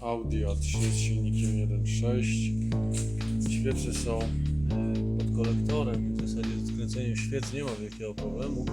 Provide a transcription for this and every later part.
Audi A3 z silnikiem 1.6. Świece są e, pod kolektorem. W zasadzie z kręceniem świec nie ma wielkiego problemu.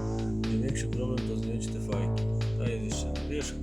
Największy problem to zdjąć te fajki. Ta jest jeszcze na wierzchu,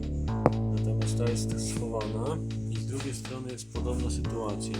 natomiast ta jest schowana i z drugiej strony jest podobna sytuacja.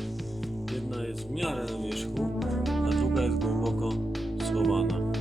Jedna jest w miarę na wierzchu, a druga jest głęboko schowana.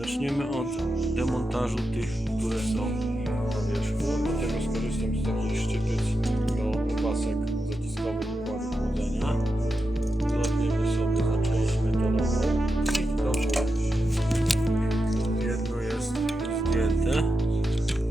Zaczniemy od demontażu tych, które są na wierzchu. Do tego skorzystam z takich szczypiec do opasek zaciskowych układu chłodzenia. Złapiemy sobie za część metalową jedno jest zdjęte,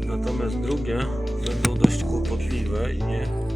natomiast drugie będą dość kłopotliwe i nie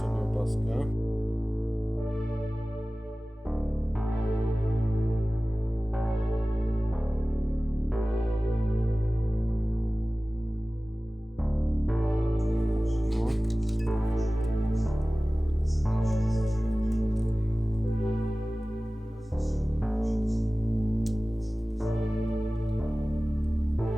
Zagniemy sobie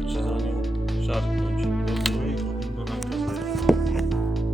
wystarczy za nią szarpnąć do góry i powinno nam to zejść.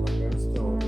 Taka jest teoria.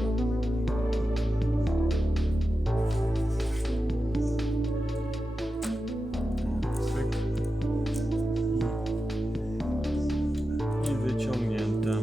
Cyk. I wyciągnięte.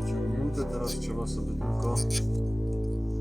Wyciągnięte, teraz trzeba sobie tylko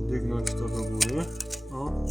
dygnąć to do góry. O.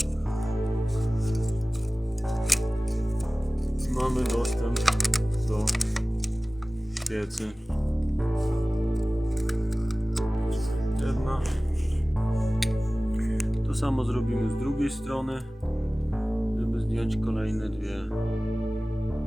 Mamy dostęp do świecy. Jedna. To samo zrobimy z drugiej strony, żeby zdjąć kolejne dwie.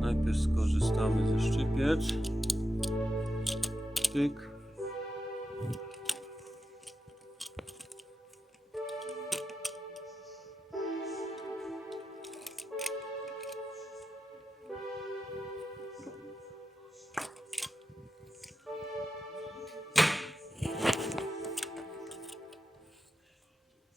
Najpierw skorzystamy ze szczypiec. Tyk.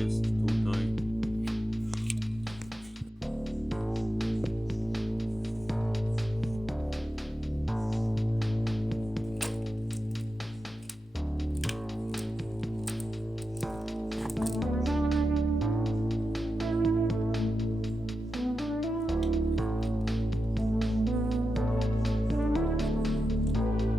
Która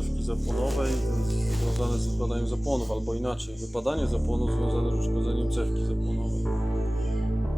Zapłonowej jest związane z wypadaniem zapłonów, albo inaczej, wypadanie zapłonów związane z uszkodzeniem cewki zapłonowej.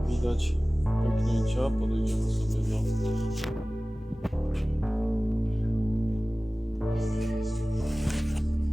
Widać pęknięcia, podejdziemy sobie do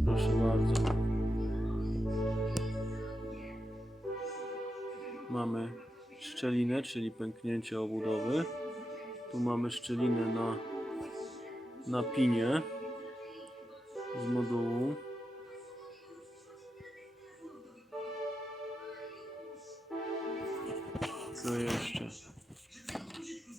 Proszę bardzo. Mamy szczelinę, czyli pęknięcie obudowy. Tu mamy szczelinę na, na pinie z modułu. Co jeszcze?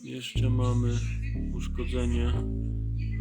Jeszcze mamy uszkodzenie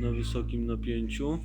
na wysokim napięciu.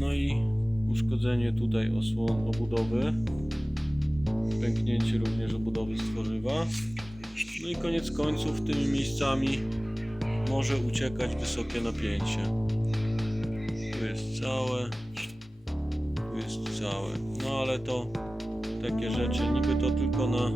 No i uszkodzenie tutaj osłon obudowy. Pęknięcie również obudowy z tworzywa. No i koniec końców tymi miejscami może uciekać wysokie napięcie. Tu jest całe, tu jest całe. No ale to takie rzeczy, niby to tylko na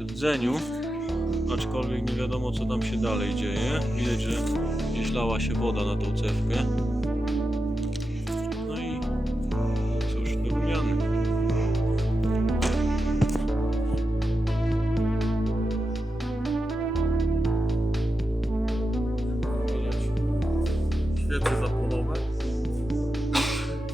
rdzeniu, aczkolwiek nie wiadomo co tam się dalej dzieje. Widać, że gdzieś lała się woda na tą cewkę.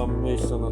Wydmucham miejsca na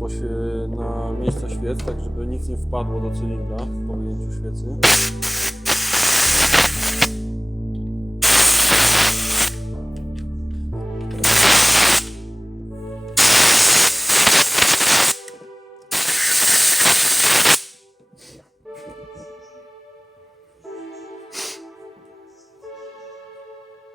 posie- na miejsca świec, tak żeby nic nie wpadło do cylindra po wyjęciu świecy.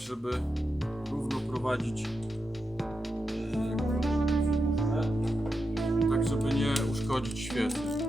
Żeby równo prowadzić e, tak żeby nie uszkodzić świecy.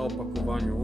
Na opakowaniu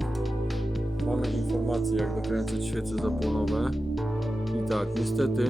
mamy informację jak dokręcać świece zapłonowe. I tak, niestety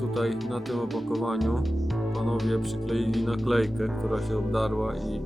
tutaj na tym opakowaniu panowie przykleili naklejkę, która się obdarła i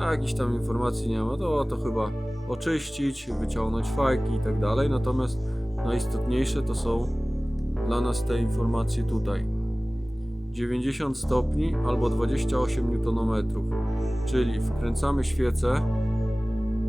jakichś tam informacji nie ma. To, to chyba oczyścić, wyciągnąć fajki i tak dalej. Natomiast najistotniejsze to są dla nas te informacje tutaj. 90 stopni albo 28 Nm, czyli wkręcamy świecę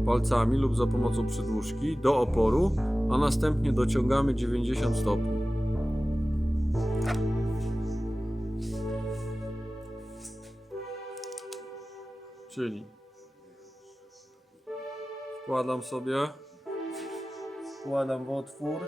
palcami lub za pomocą przydłużki do oporu, a następnie dociągamy 90 stopni. Czyli wkładam sobie, wkładam w otwór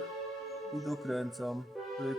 i dokręcam. Pyk.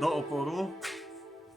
Do oporu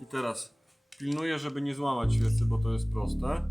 i teraz pilnuję, żeby nie złamać świecy, bo to jest proste.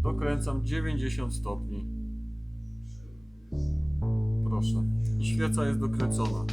Dokręcam 90 stopni. Proszę. I świeca jest dokręcona.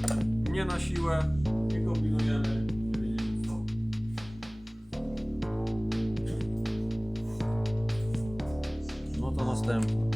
Nie na siłę, nie kombinujemy. 90 stopni. No to następne.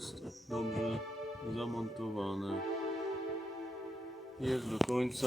Jest dobrze zamontowane. Jest do końca.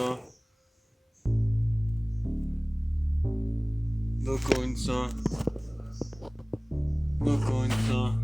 Do końca. Do końca.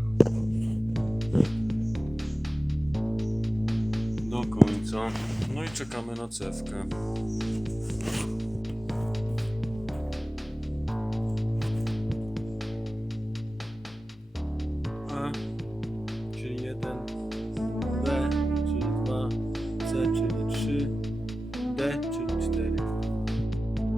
Do końca. No i czekamy na cewkę.